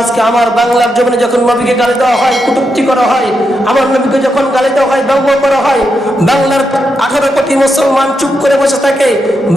আজকে আমার বাংলার জমিনে যখন নবীকে গালি দেওয়া হয়, কুটুক্তি করা হয়, আমার নবীকে যখন গালি দেওয়া হয়, ব্যঙ্গ করা হয়, বাংলার আঠারো কোটি মুসলমান চুপ করে বসে থাকে,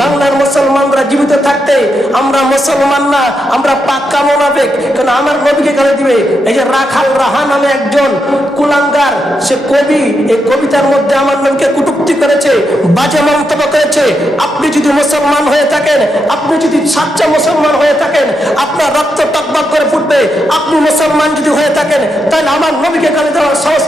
বাংলার মুসলমানরা জীবিত থাকতে আমরা মুসলমান না, আমরা পাক্কা মোনাফেক। কারণ আমার নবীকে গালি দিবে? এই যে রাখাল রাহা নামে একজন কুলাঙ্গার, সে কবি, এই কবিতার মধ্যে আমার নবীকে কুটুক্তি করেছে, বাজে মন্তব্য করেছে, আপনি যদি মুসলমান হয়ে থাকেন, আপনি যদি সাচ্চা মুসলমান হয়ে থাকেন, আপনার রক্ত টকবক করে ফুটবে আপনি মুসলমান যদি হয়ে থাকেন, তাহলে আমার নবীকে গালি দেওয়ার সাহস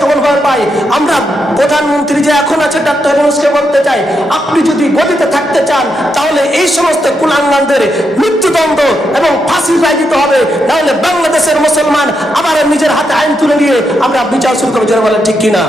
কেমন ভাবে পাই আমরা প্রধানমন্ত্রী যে এখন আছে, ডাক্তার মানুষকে বলতে চাই, আপনি যদি গদিতে থাকতে চান, তাহলে এই সমস্ত কুলাঙ্গানদের মৃত্যুদণ্ড এবং ফাঁসি রায় দিতে হবে। তাহলে বাংলাদেশের মুসলমান আবার নিজের হাতে আইন তুলে নিয়ে আমরা বিচার শুরু করব যারা বলে ঠিক কিনা?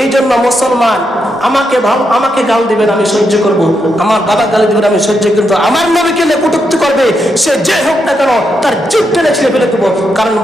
এই জন্য মুসলমান, আমাকে আমাকে গাল দিবেন, আমি সহ্য করব। আমার বাবা গালি দিবেন, আমি সহ্য, কিন্তু আমার নবীকে কটুক্তি করবে, সে যে হোক না কেন তার জিপ টেনে ছিঁড়ে ফেলে দেবো। কারণ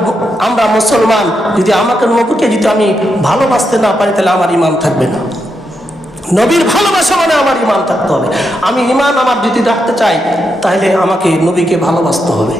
আমরা মুসলমান, যদি আমাকে নবীকে, যদি আমি ভালোবাসতে না পারি, তাহলে আমার ইমান থাকবে না। নবীর ভালোবাসা মানে আমার ইমান থাকতে হবে। আমি ইমান আমার যদি রাখতে চাই, তাহলে আমাকে নবীকে ভালোবাসতে হবে।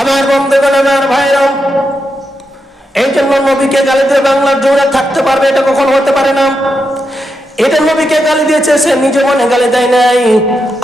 আমার বন্ধুগণ, আমার ভাইরাম এই জন্য নবীকে গালি দিয়ে বাংলার জোরে থাকতে পারবে, এটা কখনো হতে পারে না। এটা নবীকে গালি দিয়েছে, সে নিজে মনে গালি দেয় নাই।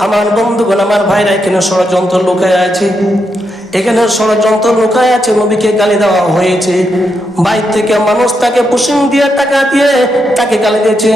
আমার বন্ধুগণ, আমার ভাইরা, এখানে ষড়যন্ত্র লুকায় আছে। এখানে ষড়যন্ত্র লুকায় আছে, নবীকে গালি দেওয়া হয়েছে। বাইর থেকে মানুষ তাকে পুষিং দিয়ে, টাকা দিয়ে তাকে গালি দিয়েছে।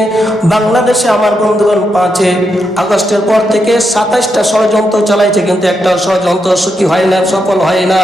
বাংলাদেশে আমার বন্ধুগণ পাঁচে আগস্টের পর থেকে সাতাইশটা ষড়যন্ত্র চালাইছে, কিন্তু একটা ষড়যন্ত্র সুখী হয় না, সফল হয় না।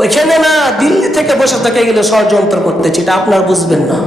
ওইখানে না দিল্লি থেকে বসে থেকে গেলে ষড়যন্ত্র করতেছি, এটা আপনার বুঝবেন না।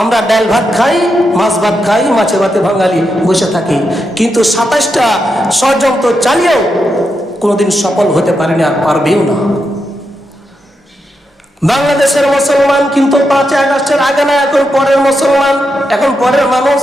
আমরা ডাল ভাত খাই, মাছ ভাত খাই, মাছের ভাতে বাঙালি বসে থাকি। কিন্তু সাতাশটা ষড়যন্ত্র চালিয়েও কোনোদিন সফল হতে পারেনি আর পারবেও না। বাংলাদেশের মুসলমান কিন্তু পাঁচই আগস্টের আগে না, এখন পরের মুসলমান, এখন পরের মানুষ।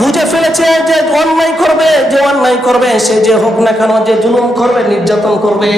বুঝে ফেলেছে যে অন্যায় করবে, যে অন্যায় করবে, সে যে হোক না কেন, যে জুলুম করবে, নির্যাতন করবে,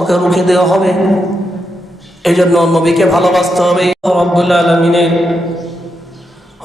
ওকে রুখে দেওয়া হবে। এই জন্য নবীকে ভালোবাসতে হবে। রব্বুল আলমিনের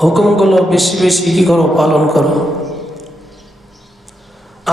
হুকুমগুলো বেশি বেশি কি করো, পালন করো।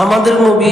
আমাদের নবী,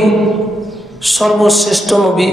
সর্বশ্রেষ্ঠ নবী,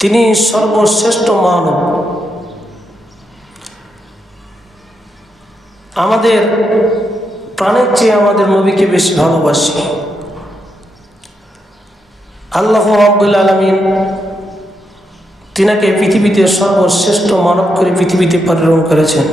তিনি সর্বশ্রেষ্ঠ মানব। আমাদের প্রাণের চেয়ে আমাদের নবীকে বেশি ভালোবাসি আল্লাহ রব্বুল আলমিন তিনাকে পৃথিবীতে সর্বশ্রেষ্ঠ মানব করে পৃথিবীতে প্রেরণ করেছেন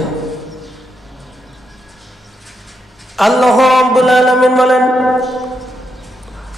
আল্লাহ রব্বুল আলমিন বলেন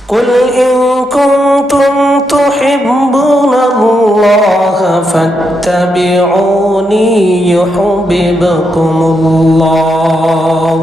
قل إن كنتم تحبون الله فاتبعوني يحببكم الله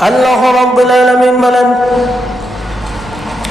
আল্লাহ বলেন,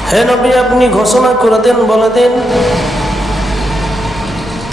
হে নবী, আপনি ঘোষণা করে দেন, বলে দেন,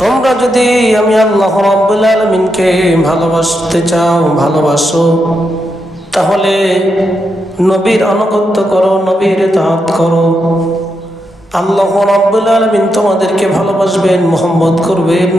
তোমরা যদি আমি আল্লাহ রব্বুল আলমিনকে ভালোবাসতে চাও, ভালোবাসো, তাহলে নবীর আনুগত্য করো, নবীর তাঁত করো। আল্লাহ রব্বুল আলমিন তোমাদেরকে ভালোবাসবেন, মোহাম্মদ করবেন।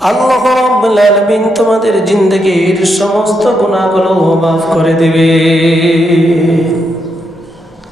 আল্লাহ রব্বুল আলমিন তোমাদের জিন্দগির সমস্ত গুণাগুলো মাফ করে দেবে।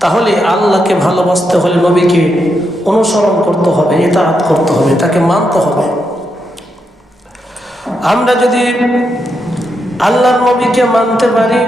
তাহলে আল্লাহকে ভালোবাসতে হলে নবীকে অনুসরণ করতে হবে এতাহাত করতে হবে, তাকে মানতে হবে। আমরা যদি আল্লাহর নবীকে মানতে পারি,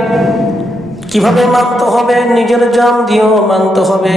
কীভাবে মানতে হবে? নিজের জান দিয়েও মানতে হবে।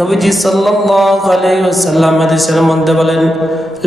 নবীজি সাল্লাল্লাহু আলাইহি ওয়াসাল্লাম হাদিসের মধ্যে বলেন,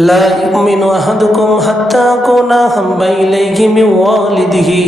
লা ইউমিনু আহাদুকুম হাত্তা কুনা হাম্বা ইলাইহি মিন ওয়ালিদিহি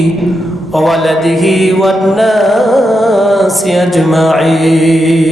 ওয়া ওয়ালাদিহি ওয়ান নাসি আজমাইন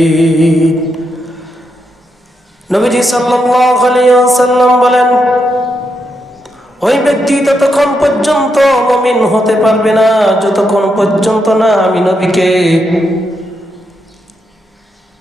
নবীজি সাল্লাল্লাহু আলাইহি ওয়াসাল্লাম বলেন, ওই ব্যক্তি ততক্ষণ পর্যন্ত মমিন হতে পারবে না, যতক্ষণ পর্যন্ত না আমি নবীকে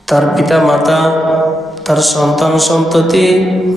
তার পিতা মাতা, তার সন্তান সন্ততি,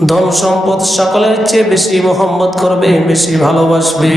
ধন সম্পদ সকলের চেয়ে বেশি মোহাম্মত করবে, বেশি ভালোবাসবে।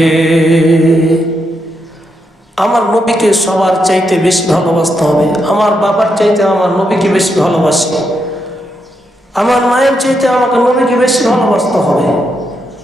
আমার নবীকে সবার চাইতে বেশি ভালোবাসতে হবে। আমার বাবার চাইতে আমার নবীকে বেশি ভালোবাসি। আমার মায়ের চাইতে আমাকে নবীকে বেশি ভালোবাসতে হবে।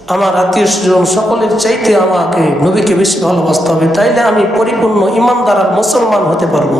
আমার আত্মীয় স্বজন সকলের চাইতে আমাকে নবীকে বেশি ভালোবাসতে হবে। তাইলে আমি পরিপূর্ণ ইমানদার মুসলমান হতে পারব।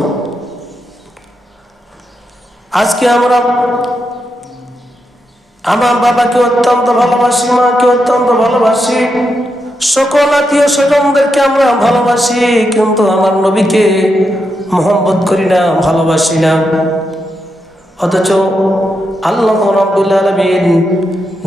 আজকে আমরা আমার বাবাকে অত্যন্ত ভালোবাসি, মাকে অত্যন্ত ভালোবাসি। সকল আত্মীয় স্বজনদেরকে আমরা ভালোবাসি, কিন্তু আমার নবীকে মোহাম্মত করি না, ভালোবাসি না। অথচ আল্লাহ আলমিন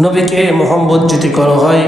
নবীকে মোহাম্মত যদি করা হয়,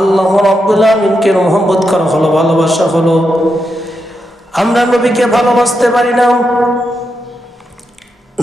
আল্লাহ আলমিনকে মোহাম্মত করা হলো, ভালোবাসা হলো। আমরা নবীকে ভালোবাসতে পারি না।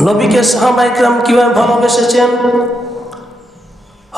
নবীকে সাহাবাইকরাম কীভাবে ভালোবেসেছেন?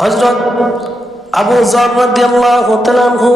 হজরত আবু জাহু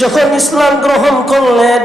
যখন ইসলাম গ্রহণ করলেন,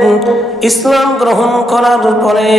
ইসলাম গ্রহণ করার পরে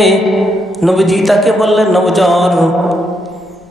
নবীজি তাকে বললেন নবজর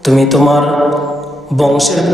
তুমি তোমার বংশের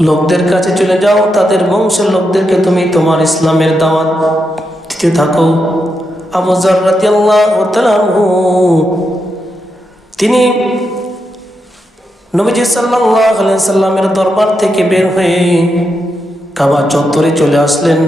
লোকদের কাছে চলে যাও, তাদের বংশের লোকদেরকে তুমি তোমার ইসলামের দাওয়াত দিতে থাকো। আবু জাহু তিনি নবীজি সাল্লামের দরবার থেকে বের হয়ে কাবা চত্বরে চলে আসলেন।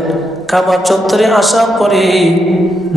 কাবা চত্বরে আসার পরে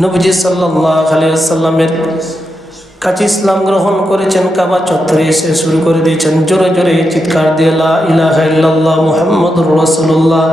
নবীজি সাল্লামের কাছে ইসলাম গ্রহণ করেছেন। কাবা চত্বরে এসে শুরু করে দিয়েছেন, জোরে জোরে চিৎকার দিয়ে মুহাম্মাদুর রাসূলুল্লাহ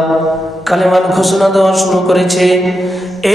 কালেমার ঘোষণা দেওয়া শুরু করেছে।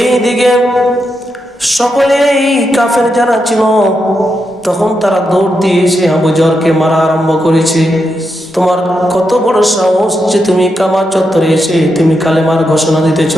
এই দিকে সকলেই কাফের যারা ছিল তখন তারা দৌড় দিয়ে এসে আবু জরকে মারা আরম্ভ করেছে। তোমার কত বড় সাহস যে তুমি কামা চত্বরে এসে তুমি কালেমার ঘোষণা দিতেছ।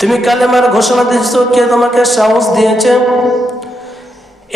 তুমি কালেমার ঘোষণা দিতেছ, কে তোমাকে সাহস দিয়েছে?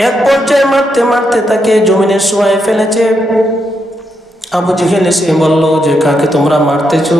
এক পর্যায়ে মারতে মারতে তাকে জমিনে শোয়ায় ফেলেছে। আবু জেহেল এসে বলল, যে কাকে তোমরা মারতেছো?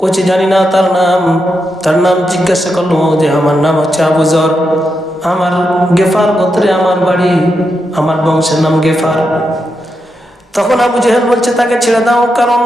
কচি জানি না তার নাম তার নাম জিজ্ঞাসা করল, যে আমার নাম হচ্ছে আবুজর আমার গেফার গোত্রে আমার বাড়ি, আমার বংশের নাম গেফার। তখন আবু জেহেল বলছে, তাকে ছেড়ে দাও, কারণ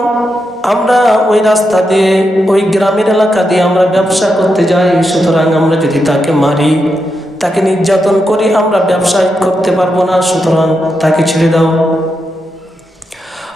আমরা ওই রাস্তা দিয়ে, ওই গ্রামের এলাকা দিয়ে আমরা ব্যবসা করতে যাই, সুতরাং আমরা যদি তাকে মারি, তাকে নির্যাতন করি, আমরা ব্যবসা করতে পারব না, সুতরাং তাকে ছেড়ে দাও।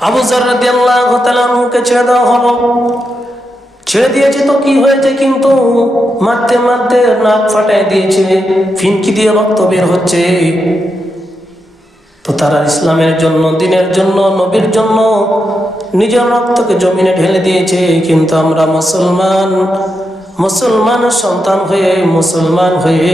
আবু জর্রাদি আল্লাহকে ছেড়ে দেওয়া হলো। ছেড়ে দিয়েছে তো কি হয়েছে কিন্তু? মারতে মারতে নাক ফাটাই দিয়েছে, ফিনকি দিয়ে রক্ত বের হচ্ছে। তো তারা ইসলামের জন্য, দিনের জন্য, নবীর জন্য নিজের রক্তকে জমিনে ঢেলে দিয়েছে। কিন্তু আমরা মুসলমান মুসলমান সন্তান হয়ে, মুসলমান হয়ে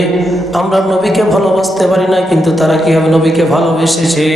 আমরা নবীকে ভালোবাসতে পারি না, কিন্তু তারা কীভাবে নবীকে ভালোবেসেছে।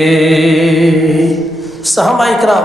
সাহাবাইকরাম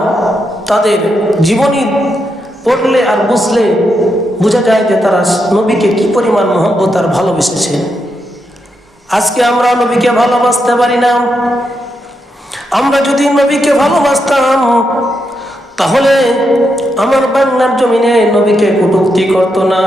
তাদের জীবনী পড়লে আর বুঝলে বোঝা যায় যে তারা নবীকে কি পরিমাণ মহব্বত আর ভালোবেসেছে। আজকে আমরা নবীকে ভালোবাসতে পারি না। আমরা যদি নবীকে ভালোবাসতাম, তাহলে আমার বাংলার জমিনে নবীকে কটুক্তি করতো না,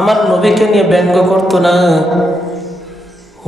আমার নবীকে নিয়ে ব্যঙ্গ করতো না।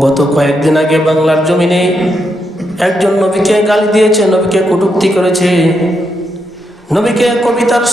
গত কয়েকদিন আগে বাংলার জমিনে একজন নবীকে গালি দিয়েছে, নবীকে কটুক্তি করেছে। নবীকে কবিতার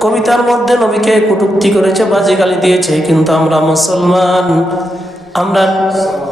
কবিতার মধ্যে নবীকে কটুক্তি করেছে, বাজে গালি দিয়েছে। কিন্তু আমরা মুসলমান, আমরা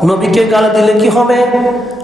নবীকে গালি দিলে কি হবে?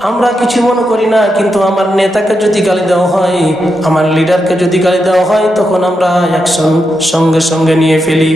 আমরা কিছু মনে করি না, কিন্তু আমার নেতাকে যদি গালি দেওয়া হয়, আমার লিডারকে যদি গালি দেওয়া হয়, তখন আমরা অ্যাকশন সঙ্গে সঙ্গে নিয়ে ফেলি।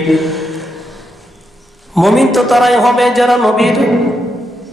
মমিন তো তারাই হবে যারা নবীর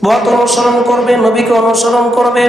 পথ অনুসরণ করবে, নবীকে অনুসরণ করবে।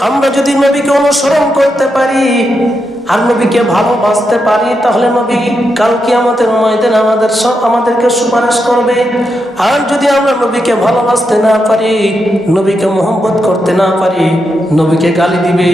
আমরা যদি নবীকে অনুসরণ করতে পারি আর নবীকে ভালোবাসতে পারি, তাহলে নবী কালকে আমাদের ময়দান আমাদের আমাদেরকে সুপারিশ করবে। আর যদি আমরা নবীকে ভালোবাসতে না পারি, নবীকে মোহাম্মত করতে না পারি, নবীকে গালি দিবে।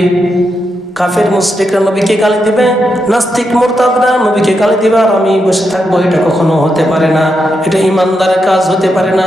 কাফের মুসলিকরা নবীকে গালি দিবে, নাস্তিক মোরতাদরা নবীকে গালি দিবে, আর আমি বসে থাকব, এটা কখনো হতে পারে না। এটা ইমানদারের কাজ হতে পারে না।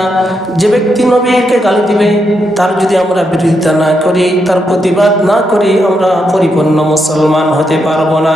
যে ব্যক্তি নবীকে গালি দিবে, তার যদি আমরা বিরোধিতা না করি, তার প্রতিবাদ না করি, আমরা পরিপূর্ণ মুসলমান হতে পারব না।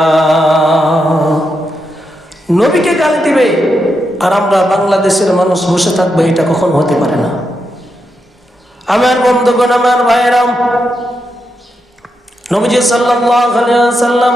নবীকে গালি দিবে, আর আমরা বাংলাদেশের মানুষ বসে থাকব, এটা কখনো হতে পারে না। আমার বন্ধুগণ, আমার ভাইয়েরাম নবীজি সাল্লাম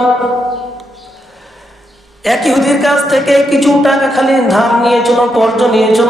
এক ইহুদির কাছ থেকে কিছু টাকা খালি ধার নিয়েছিল, কর্জ নিয়েছিল।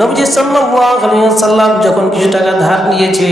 নবীজি সাল্লাম যখন কিছু টাকা ধার নিয়েছে,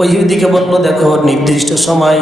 ওই ইহুদিকে বলল, দেখো, নির্দিষ্ট সময়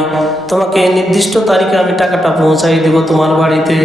তোমাকে নির্দিষ্ট তারিখে আমি টাকাটা পৌঁছাই দেব তোমার বাড়িতে।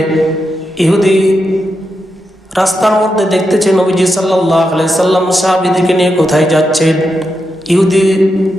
ইহুদি রাস্তার মধ্যে দেখতেছে নবীজি সাল্লাহ সাল্লাম সাহাবিদিকে নিয়ে কোথায় যাচ্ছেন। ইহুদি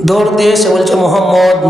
দৌড় দিয়ে এসে বলছে, মোহাম্মদ,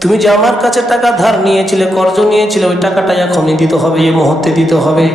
তুমি যে আমার কাছে টাকা ধার নিয়েছিলে, কর্জ নিয়েছিলে, ওই টাকাটা এখনই দিতে হবে, এই মুহূর্তে দিতে হবে।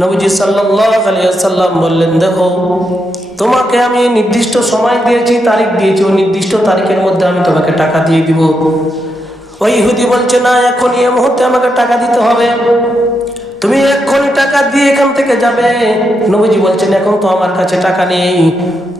নবীজি সাল্লাম বললেন, দেখো, তোমাকে আমি নির্দিষ্ট সময় দিয়েছি, তারিখ দিয়েছি, ওই নির্দিষ্ট তারিখের মধ্যে আমি তোমাকে টাকা দিয়ে দিব। ওই ইহুদি বলছে, না, এখনই, এই মুহূর্তে আমাকে টাকা দিতে হবে। তুমি এক্ষুনি টাকা দিয়ে এখান থেকে যাবে। নবীজি বলছেন, এখন তো আমার কাছে টাকা নেই।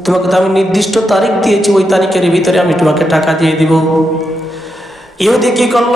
তোমাকে তো আমি নির্দিষ্ট তারিখ দিয়েছি, ওই তারিখের ভিতরে আমি তোমাকে টাকা দিয়ে দিব। ইহুদি কি করল?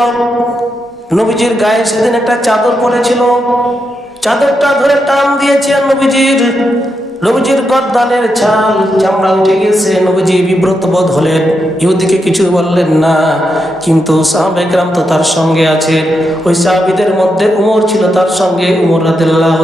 নবীজির গায়ে সেদিন একটা চাদর পরেছিল। চাদরটা ধরে টান দিয়েছে নবীজির নবীজির গদ্দানের ছাল চামড়া উঠে গেছে নবীজি বিব্রত বোধ হলেন। ইহুদিকে কিছু বললেন না, কিন্তু সাহাবেকরাম তো তার সঙ্গে আছে। ওই সাহাবিদের মধ্যে উমর ছিল তার সঙ্গে, উমর রাদিল্লাহ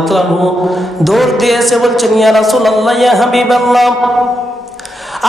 দৌড় দিয়ে এসে বলছেন, ইয়া রাসূলুল্লাহ, ইয়া হাবিবাল্লাহ,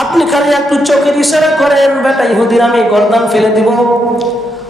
আপনি খালি একটু চোখের ইশারা করেন, বেটা ইহুদির আমি গর্দান ফেলে দিব।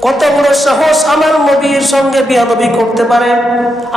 কত বড় সাহস আমার নবীর সঙ্গে বিয়াদবি করতে পারে?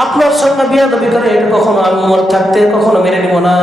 আপনার সঙ্গে বিয়াদবি করে কখনো আমি উমর থাকতে কখনো মেনে নিব না।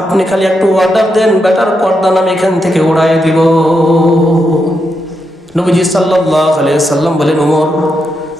আপনি খালি একটু অর্ডার দেন, বেটার গর্দান আমি এখান থেকে উড়াই দিব। নবীজি সাল্লাহ সাল্লাম বলেন, উমর,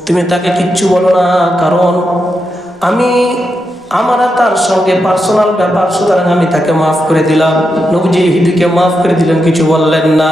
তুমি তাকে কিচ্ছু বলো না, কারণ আমি, আমার তার সঙ্গে পার্সোনাল ব্যাপার, সুতরাং আমি তাকে মাফ করে দিলাম। নবীজি হিদিকে মাফ করে দিলেন, কিছু বললেন না।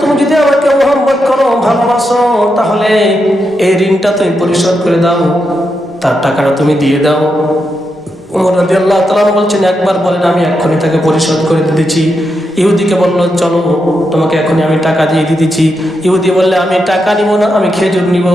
তুমি যদি আমাকে করো ভালোবাসো, তাহলে এই ঋণটা তুমি পরিশোধ করে দাও, তার টাকাটা তুমি দিয়ে দাও। তালাম বলছেন, একবার বলেন, আমি এক্ষুনি তাকে পরিশোধ করে দিতেছি। ইহুদিকে বলল, চলো, তোমাকে এখনই আমি টাকা দিয়ে দিতেছি। ইহুদি বললে, আমি টাকা নিব না, আমি খেজুর নিব।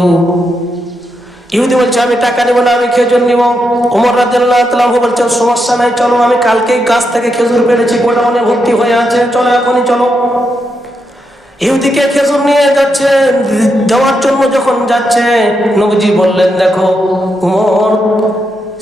ইহুদি বলছে, আমি টাকা নিব না, আমি খেজুর নিব। উমর রাজিয়াল্লাহ তালাম বলছেন, সমস্যা নাই, চলো, আমি কালকেই গাছ থেকে খেজুর পেরেছি গোডাউনে ভর্তি হয়ে আছে, চলো, এখনই চলো। খেজুর নিয়ে যাচ্ছে জন্য যখন যাচ্ছে, নবীজি বললেন, দেখো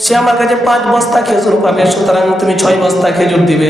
সে আমার কাছে পাঁচ বস্তা খেজুর পাবে, সুতরাং তুমি ছয় বস্তা খেজুর দিবে।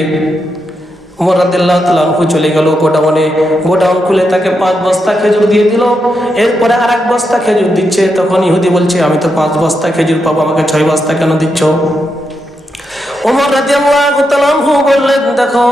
উমর রাদিল্লাহ তালানহু চলে গেল গোডাউনে গোডাউন খুলে তাকে পাঁচ বস্তা খেজুর দিয়ে দিল। এরপরে আর এক বস্তা খেজুর দিচ্ছে, তখন ইহুদি বলছে, আমি তো পাঁচ বস্তা খেজুর পাবো, আমাকে ছয় বস্তা কেন দিচ্ছ? ওমর রাদিয়াল্লাহু তাআলাহু বললেন, দেখো,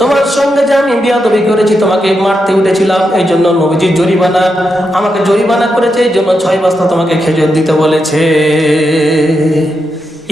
তোমার সঙ্গে যে আমি বিয়াদবি করেছি, তোমাকে মারতে উঠেছিলাম এই জন্য নবীজি জরিমানা, আমাকে জরিমানা করেছে এই জন্য ছয় বস্তা তোমাকে খেজুর দিতে বলেছে।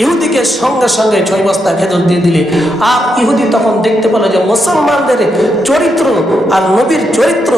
ইহুদিকে সঙ্গে সঙ্গে ছয় বস্তা খেজুর দিয়ে দিলে। আর ইহুদি তখন দেখতে পেল যে মুসলমানদের চরিত্র আর নবীর চরিত্র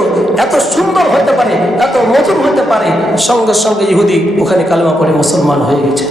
এত সুন্দর হতে পারে, এত মধুর হতে পারে, সঙ্গে সঙ্গে ইহুদি ওখানে কালেমা পড়ে মুসলমান হয়ে গেছে।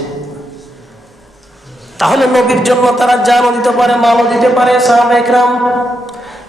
তাহলে নবীর জন্য তারা জানও দিতে পারে মালও দিতে পারে সাহাবেকরাম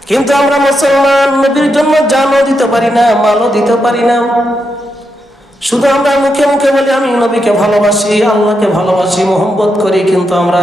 কিন্তু আমরা মুসলমান, নবীর জন্য জানও দিতে পারি না মালও দিতে পারি না। শুধু আমরা মুখে মুখে বলি, আমি নবীকে ভালোবাসি, আল্লাহকে ভালোবাসি মোহব্বত করি, কিন্তু আমরা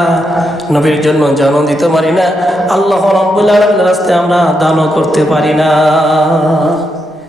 নবীর জন্য জানও দিতে পারি না। আল্লাহ রাস্তায় আমরা দানও করতে পারি না।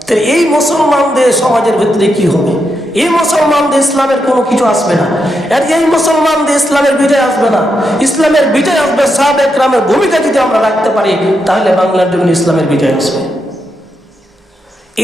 তো এই মুসলমানদের সমাজের ভিতরে কি হবে? এই মুসলমানদের ইসলামের কোনো কিছু আসবে না। আর এই মুসলমানদের ইসলামের বিজয় আসবে না। ইসলামের বিজয় আসবে সাবেক রামের ভূমিকা যদি আমরা রাখতে পারি, তাহলে বাংলার জন্য ইসলামের বিজয় আসবে।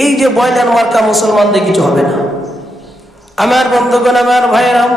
এই যে বয়লার মার্কা মুসলমানদের কিছু হবে না। আমার বন্ধুগণ, আমার ভাইয়েরাম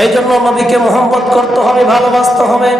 এই জন্য নবীকে মোহাম্মত করতে হবে, ভালোবাসতে হবে।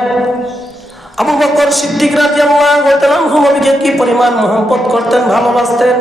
আবু বকর সিদ্দিক রাদিয়াল্লাহু তাআলা নবীকে কি পরিমাণ মোহাম্মত করতেন, ভালোবাসতেন?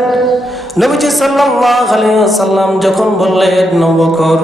নবীজি সাল্লাল্লাহু আলাইহি ওয়াসাল্লাম যখন বললেন নবকর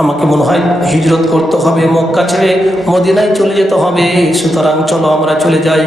আমাকে মনে হয় হিজরত করতে হবে, মক্কা ছেড়ে মদিনায় চলে যেতে হবে, সুতরাং চলো আমরা চলে যাই।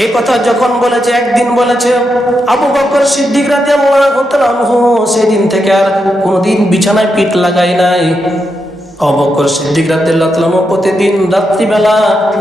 এই কথা যখন বলেছে, একদিন বলেছে, আবু বকর সিদ্দিক রাদিয়াল্লাহু সেদিন থেকে আর কোনোদিন বিছানায় পিঠ লাগাই নাই। অবকর সিদ্দিক রাদিয়াল্লাহু প্রতিদিন রাত্রিবেলা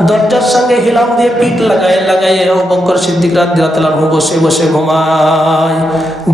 দরজার সঙ্গে হিলাম দিয়ে পিঠ লাগায় লাগায় অবকর সিদ্দিক রাদিয়াল্লাহু বসে বসে ঘুমায়।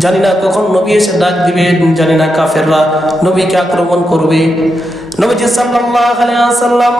জানি না কখন নবী এসে ডাক দিবে, জানি না কাফেররা নবীকে আক্রমণ করবে। নবীজি সাল্লাল্লাহু আলাইহি ওয়াসাল্লাম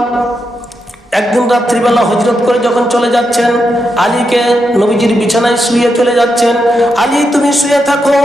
একদিন রাত্রিবেলা হজরত করে যখন চলে যাচ্ছেন, আলীকে নবীজির বিছানায় শুয়ে চলে যাচ্ছেন, আলী তুমি শুয়ে থাকো,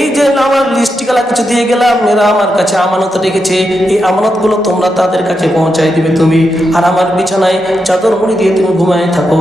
এই যে আমার লিস্টিকালা কিছু দিয়ে গেলাম, এরা আমার কাছে আমানত রেখেছে, এই আমানতগুলো তোমরা তাদের কাছে পৌঁছাই দিবে তুমি, আর আমার বিছানায় চাদর মুড়ি দিয়ে তুমি ঘুমায় থাকো।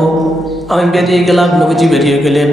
আমি বেরিয়ে গেলাম, নবীজি বেরিয়ে গেলেন।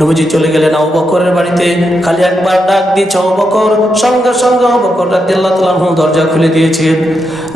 নবীজি চলে গেলেন আবু বকরের বাড়িতে। খালি একবার ডাক দিয়েছে আবু বকর, সঙ্গে সঙ্গে আবু বকর রাদিয়াল্লাহু তাআলা দরজা খুলে দিয়েছেন।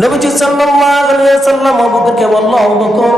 নবীজি সাল্লাম আবু বকরকে বলল, আবু বকর,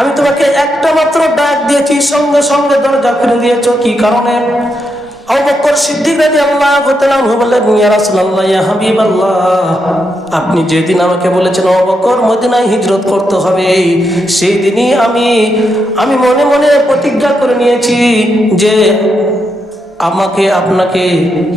আমি তোমাকে একটা মাত্র ডাক দিয়েছি, সঙ্গে সঙ্গে দরজা খুলে দিয়েছ, কি কারণে? আবু বকর সিদ্দিক রাদিয়াল্লাহু তাআলা আনহু বললেন রাসূলুল্লাহ, ইয়া আপনি যেদিন আমাকে বলেছেন অবকর মদিনায় হিজরত করতে হবে। সেই দিনই আমি আমি মনে মনে প্রতিজ্ঞা করে নিয়েছি যে আমাকে, আপনাকে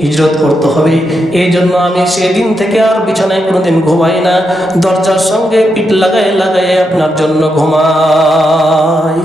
হিজরত করতে হবে। এই জন্য আমি সেদিন থেকে আর বিছানায় কোনোদিন ঘুমাই না। দরজার সঙ্গে পিঠ লাগাই লাগাই আপনার জন্য ঘুমাই।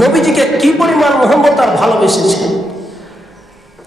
নবীজিকে কি পরিমাণ মোহাম্মদ আর ভালোবেসেছে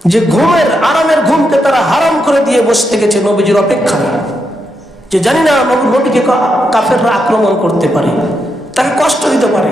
যে ঘুমের, আরামের ঘুমকে তারা হারাম করে দিয়ে বসে গেছে নবীজির অপেক্ষায়। যে জানি না নবী নবীকে কাফেররা আক্রমণ করতে পারে, তাকে কষ্ট দিতে পারে।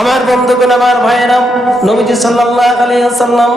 আমার বন্ধুগণ, আমার ভাইয়েরা, নবীজি সাল্লাল্লাহু আলাইহি ওয়াসাল্লাম,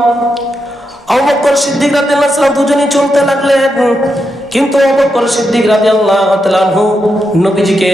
আবু বকর সিদ্দিক রাদিয়াল্লাহু সাল্লাম দুজনেই চলতে লাগলেন। কিন্তু আবু বকর সিদ্দিক আনহু নবীজিকে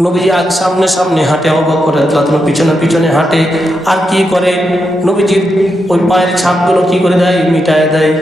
নবীজি আগ সামনে সামনে হাঁটে, অবাক করে রাদিয়াল্লাহু পিছনে পিছনে হাঁটে। আর কি করে? নবীজির ওই পায়ের ছাপগুলো কি করে দেয়? মিটায় দেয়।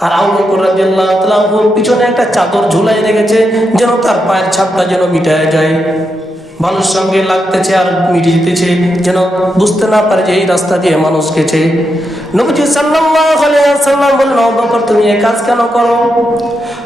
আর আবু বকর রাদিয়াল্লাহু পিছনে একটা চাদর ঝুলাই রেখেছে, যেন তার পায়ের ছাপটা যেন মিটায় যায়। মানুষ সঙ্গে লাগতেছে আর মিটে যেতেছে যেন বুঝতে না পারে যে এই রাস্তা দিয়ে মানুষ গেছে। বকর, তুমি কাজ কেন করো?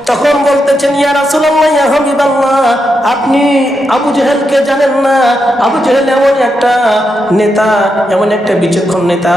তখন বলতেছেন আপনি আবু জানেন না? আবু এমন একটা নেতা, এমন একটা বিচক্ষণ নেতা।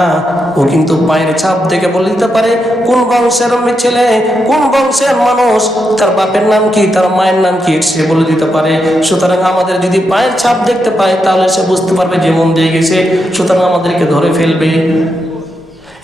ও কিন্তু পায়ের ছাপ বলে দিতে পারে, কোন বংশের ছেলে, কোন বংশের মানুষ, তার বাপের নাম কি, তার মায়ের নাম কি, সে বলে দিতে পারে। সুতরাং আমাদের যদি পায়ের ছাপ দেখতে পায়, তাহলে সে বুঝতে পারবে যে মন দিয়ে গেছে, সুতরাং আমাদেরকে ধরে ফেলবে।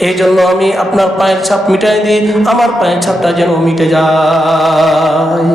এই জন্য আমি আপনার পায়ের ছাপ মিটাই দিই, আমার পায়ের ছাপটা যেন মিটে যায়।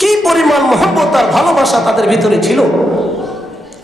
কি পরিমাণ মহব্বত আর ভালোবাসা তাদের ভিতরে ছিল?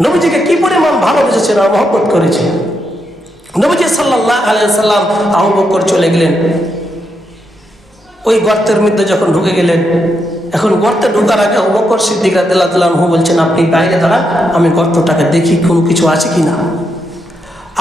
নবীজিকে কি পরিমাণ ভালোবেসেছেন আর মহব্বত করেছে? নবীজি সাল্লাল্লাহু আলাইহি সাল্লাম আবু বকর চলে গেলেন। ওই গর্তের মধ্যে যখন ঢুকে গেলেন এখন গর্তে ঢোকার আগে আবু বকর সিদ্দিক তাআলা বলছেন, আপনি বাইরে দাঁড়ান, আমি গর্তটাকে দেখি, কোনো কিছু আছে কি না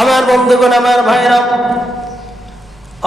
আমার বন্ধুগণ, আমার ভাইরা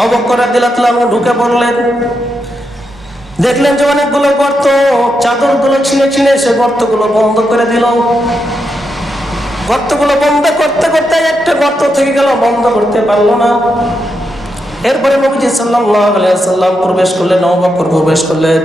আবু বকর রাদিয়াল্লাহু তাআলা ঢুকে পড়লেন। দেখলেন যে অনেকগুলো গর্ত, চাদরগুলো ছিঁড়ে ছিঁড়ে সে গর্তগুলো বন্ধ করে দিল। গর্তগুলো বন্ধ করতে করতে একটা গর্ত থেকে গেল, বন্ধ করতে পারল না। এরপরে নবীজি সাল্লাম প্রবেশ করলেন আবু বকর প্রবেশ করলেন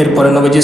এরপরে নবীজি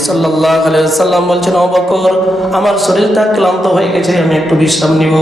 আলাইহি সাল্লাম বলছেন আবু বকর আমার শরীরটা ক্লান্ত হয়ে গেছে আমি একটু বিশ্রাম নিব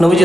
নবীজি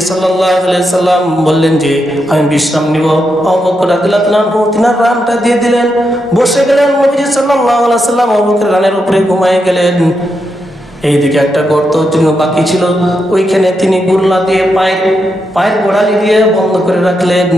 আলাইহি সাল্লাম বললেন যে আমি বিশ্রাম নিব আবু বকর রাদিয়াল্লাহু আনহু তিনার রানটা দিয়ে দিলেন বসে গেলেন নবীজি আলাইহি সাল্লাম আবু বকরের রানের উপরে ঘুমায় গেলেন এইদিকে একটা গর্ত বাকি ছিল। ওইখানে তিনি গুল্লা দিয়ে পায়ের পায়ের গোড়ালি দিয়ে বন্ধ করে রাখলেন,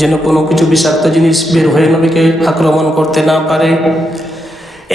যেন কোনো কিছু বিষাক্ত জিনিস বের হয়ে নবীকে আক্রমণ করতে না পারে।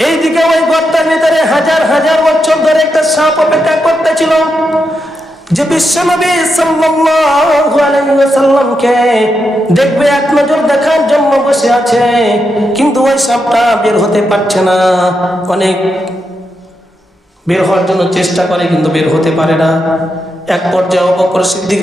এইদিকে ওই গর্তের ভিতরে হাজার হাজার বছর ধরে একটা সাপ অপেক্ষা করতেছিল, যে বিশ্বনবী সাল্লাল্লাহু দেখবে এক নজর দেখার জন্য বসে আছে, কিন্তু ওই সাপটা বের হতে পারছে না। অনেক বের হওয়ার জন্য চেষ্টা করে, কিন্তু বের হতে পারে না। এক পর্যায়ে অবকর সিদ্দিক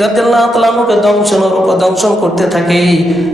আমাকে দংশনের উপর দংশন করতে থাকে।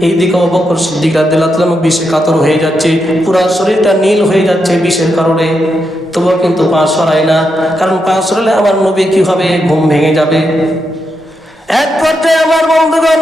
এইদিকে অবকর সিদ্দিক রাদিয়াল্লাহু তাআলা বিষে কাতর হয়ে যাচ্ছে, পুরো শরীরটা নীল হয়ে যাচ্ছে বিষের কারণে। তবুও কিন্তু পা সরায় না, কারণ পা সরালে আমার নবী কি হবে ঘুম ভেঙে যাবে? এক পর্যায়ে আমার বন্ধুগণ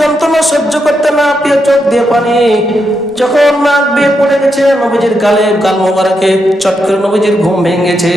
যন্ত্রণা সহ্য করতে না পেয়ে চোখ দিয়ে পানি যখন পড়ে গেছে গালে গাল চট করে ঘুম ভেঙেছে।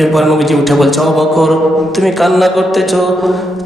এরপর উঠে বলছে তুমি কান্না করতেছো?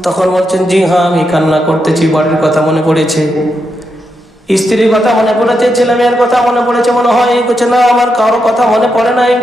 তখন বলছেন, জি হ্যাঁ আমি কান্না করতেছি, বাড়ির কথা মনে পড়েছে। স্ত্রীর কথা মনে পড়েছে ছেলে মেয়ের কথা মনে পড়েছে, মনে হয় এই করছে না, আমার কারও কথা মনে পড়ে নাই।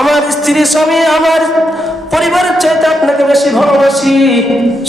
আমার স্ত্রী স্বামী, আমার পরিবারের চাইতে আপনাকে বেশি ভালোবাসি,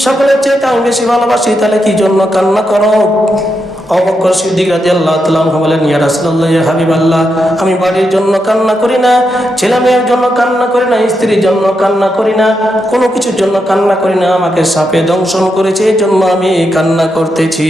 সকলের চাইতে আমি বেশি ভালোবাসি, তাহলে কি জন্য কান্না করো? অবকর সিদ্দিক রাজি আল্লাহ তালাম বলেন, ইয়া রাসুল্লাহ হাবিব আল্লাহ আমি বাড়ির জন্য কান্না করি না, ছেলে মেয়ের জন্য কান্না করি না, স্ত্রীর জন্য কান্না করি না, কোনো কিছুর জন্য কান্না করি না, আমাকে সাপে দংশন করেছে এই জন্য আমি কান্না করতেছি।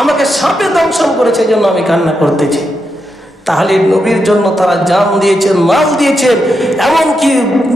আমাকে সাপে দংশন করেছে এই জন্য আমি কান্না করতেছি। তাহলে নবীর জন্য তারা জান দিয়েছেন মাল দিয়েছেন এমনকি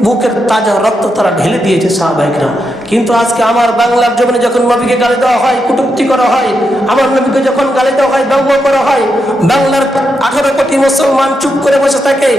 বুকের তাজা রক্ত তারা ঢেলে দিয়েছে সাহাবাহিকরা কিন্তু আজকে আমার বাংলার জমিনে যখন নবীকে গালি দেওয়া হয়, কুটুক্তি করা হয়, আমার নবীকে যখন গালি দেওয়া হয় ব্যবহার করা হয়, বাংলার আঠারো কোটি মুসলমান চুপ করে বসে থাকে,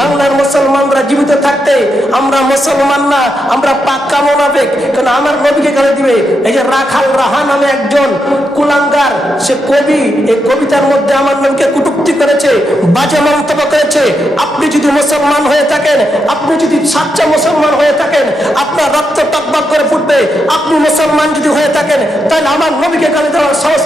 বাংলার মুসলমানরা জীবিত থাকতে, আমরা মুসলমান না, আমরা পাক্কা মোনাফেক। কেন আমার নবীকে গালি দিবে? এই যে রাখাল রাহা নামে একজন কুলাঙ্গার, সে কবি, এই কবিতার মধ্যে আমার নবীকে কুটুক্তি করেছে বাজে মন্তব্য করেছে। আপনি যদি মুসলমান হয়ে থাকেন, আপনি যদি সাচ্চা মুসলমান হয়ে থাকেন, আপনার রক্ত টকবক করে ফুটবে। আপনি মুসলমান যদি হয়ে থাকেন, তাহলে আমার নবীকে গালি দেওয়ার সাহস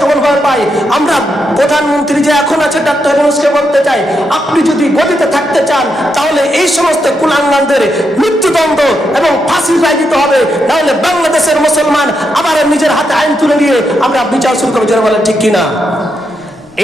কেমন ভয় পাই আমরা প্রধানমন্ত্রী যে এখন আছে, ডাক্তার ইউনুসকে বলতে চাই, আপনি যদি গদিতে থাকতে চান, তাহলে এই সমস্ত কুলাঙ্গানদের মৃত্যুদণ্ড এবং ফাঁসি রায় দিতে হবে। তাহলে বাংলাদেশের মুসলমান আবার নিজের হাতে আইন তুলে নিয়ে আমরা বিচার শুরু করব। যারা বলে ঠিক কিনা?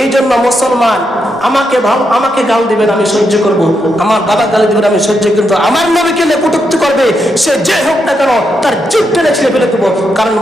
এই জন্য মুসলমান আমাকে ভাব, আমাকে গাল দিবেন, আমি সহ্য করব। আমার বাবা গালি দিবেন, আমি সহ্য কিন্তু আমার নবীকে নিয়ে কটুক্তি করবে, সে যে হোক না কেন তার জিপ ছিঁড়ে ফেলে দেবো। কারণ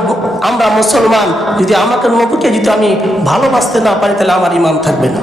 আমরা মুসলমান, যদি আমাকে নবীকে যদি আমি ভালোবাসতে না পারি, তাহলে আমার ইমান থাকবে না।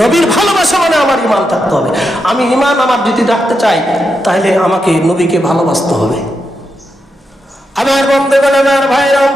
নবীর ভালোবাসা মানে আমার ইমান থাকতে হবে। আমি ইমান আমার যদি রাখতে চাই, তাহলে আমাকে নবীকে ভালোবাসতে হবে। আমার বন্ধুগণ, আমার ভাইরাও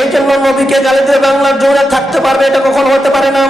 এই জন্য নবীকে গালি দিয়ে বাংলার জোরে থাকতে পারবে, এটা কখন হতে পারে না।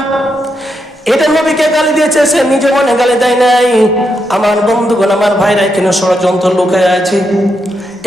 এটা নবীকে গালি দিয়েছে, সে নিজে মনে গালি দেয় নাই। আমার বন্ধুগণ, আমার ভাইরা, এখানে ষড়যন্ত্র লুকায় আছে।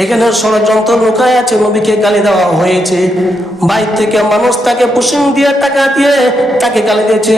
এখানে ষড়যন্ত্র লুকায় আছে, নবীকে গালি দেওয়া হয়েছে। বাইর থেকে মানুষ তাকে পুষিং দিয়ে, টাকা দিয়ে তাকে গালি দিয়েছে।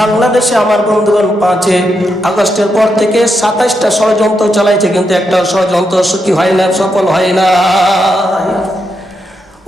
বাংলাদেশে আমার বন্ধুগণ পাঁচে আগস্টের পর থেকে সাতাইশটা ষড়যন্ত্র চালাইছে, কিন্তু একটা ষড়যন্ত্র সুখী হয় না, সফল হয় না।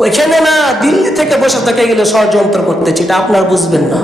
ওইখানে না দিল্লি থেকে বসে থেকে গেলে ষড়যন্ত্র করতেছি, এটা আপনার বুঝবেন না।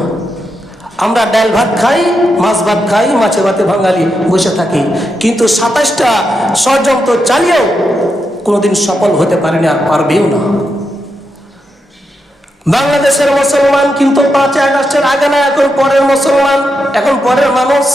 আমরা ডাল ভাত খাই, মাছ ভাত খাই মাছে ভাতে বাঙালি বসে থাকি। কিন্তু সাতাশটা ষড়যন্ত্র চালিয়েও কোনোদিন সফল হতে পারেনি আর পারবেও না। বাংলাদেশের মুসলমান কিন্তু পাঁচই আগস্টের আগে না, এখন পরের মুসলমান, এখন পরের মানুষ।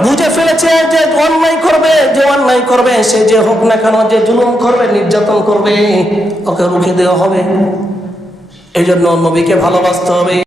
বুঝে ফেলেছে যে অন্যায় করবে, যে অন্যায় করবে, সে যে হোক না কেন, যে জুলুম করবে, নির্যাতন করবে, ওকে রুখে দেওয়া হবে। এই জন্য নবীকে ভালোবাসতে হবে।